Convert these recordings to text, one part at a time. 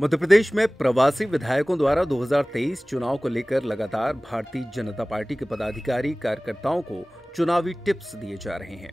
मध्य प्रदेश में प्रवासी विधायकों द्वारा 2023 चुनाव को लेकर लगातार भारतीय जनता पार्टी के पदाधिकारी कार्यकर्ताओं को चुनावी टिप्स दिए जा रहे हैं।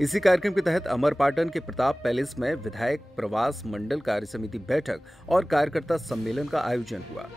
इसी कार्यक्रम के तहत अमरपाटन के प्रताप पैलेस में विधायक प्रवास मंडल कार्य समिति बैठक और कार्यकर्ता सम्मेलन का आयोजन हुआ।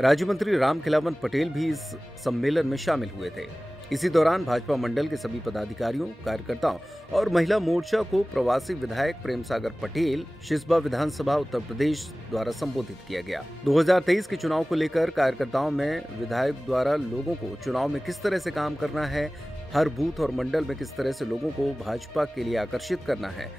राज्य मंत्री राम खिलावन पटेल भी इस सम्मेलन में शामिल हुए थे। इसी दौरान भाजपा मंडल के सभी पदाधिकारियों, कार्यकर्ताओं और महिला मोर्चा को प्रवासी विधायक प्रेम सागर पटेल, शिसबा विधानसभा उत्तर प्रदेश द्वारा संबोधित किया गया। 2023 के चुनाव को लेकर कार्यकर्ताओं में विधायक द्वारा लोगों को चुनाव में किस तरह से काम करना है, हर बूथ और मंडल में किस तरह से लोगों को भाजपा के लिए आकर्षित करना है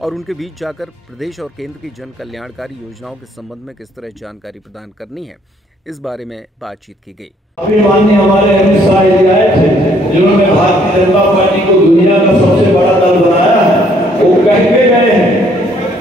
और उनके बीच जाकर प्रदेश और केंद्र की जन कल्याणकारी योजनाओं के संबंध में किस तरह जानकारी प्रदान करनी है, इस बारे में बातचीत की गई। अभी माननीय हमारे अमित शाह जी आए थे, जिन्होंने भारतीय जनता पार्टी को दुनिया का सबसे बड़ा दल बनाया है, वो कह के गए हैं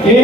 कि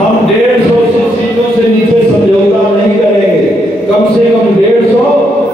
हम डेढ़ सौ सीटों से नीचे समझौता नहीं करेंगे। कम से कम डेढ़ सौ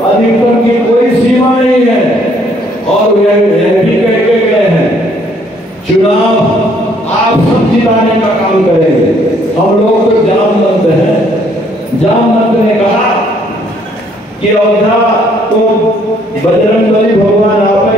अधिकतम की कोई सीमा नहीं है। और यह भी कह के गए हैं, चुनाव आप सब जिताने का काम करेंगे। हम लोग तो जामवंत हैं। जामवंत ने कहा कि अयोध्या को बजरंग बली भगवान आप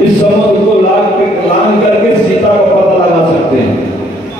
इस समुद्र को लांग लांग करके सीता का पता लगा सकते हैं।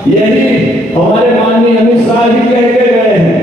यही हमारे माननीय अमित शाह जी कह के गए हैं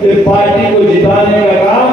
कि पार्टी को जिताने का काम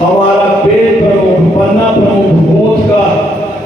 हमारा पेट प्रमुख, पन्ना प्रमुख बूथ का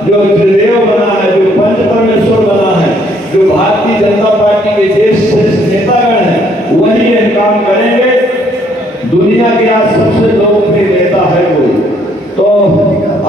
जो त्रिदेव बना है, जो पंच परमेश्वर बना है, जो भारतीय जनता पार्टी के ज्येष्ठ नेतागण है, वही यह काम करेंगे। दुनिया के आज सबसे लोकप्रिय नेता है वो तो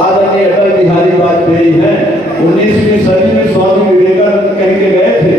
आदरणीय अटल बिहारी वाजपेयी हैं उन्नीसवीं सदी में स्वामी विवेकानंद कह के गए थे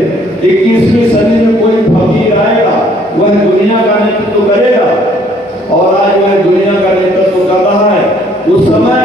इक्कीसवीं सदी में कोई फकीर आएगा वह दुनिया का नेतृत्व करेगा और आज वह दुनिया का नेतृत्व कर रहा है उस समय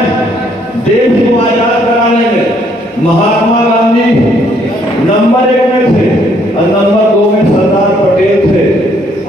देश को आज़ाद कराने में महात्मा गांधी नंबर एक में थे और नंबर दो में सरदार पटेल थे।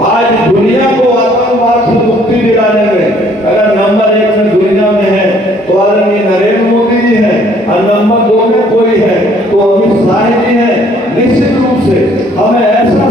आज दुनिया को आतंकवाद से मुक्ति दिलाने में, अगर नंबर एक में दुनिया में है तो आदरणीय नरेंद्र मोदी जी है, और नंबर दो में कोई है तो अमित शाह जी है। निश्चित रूप से हमें ऐसा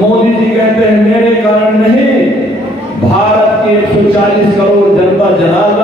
मोदी जी कहते हैं मेरे कारण नहीं भारत के 140 करोड़ जनता जनाजा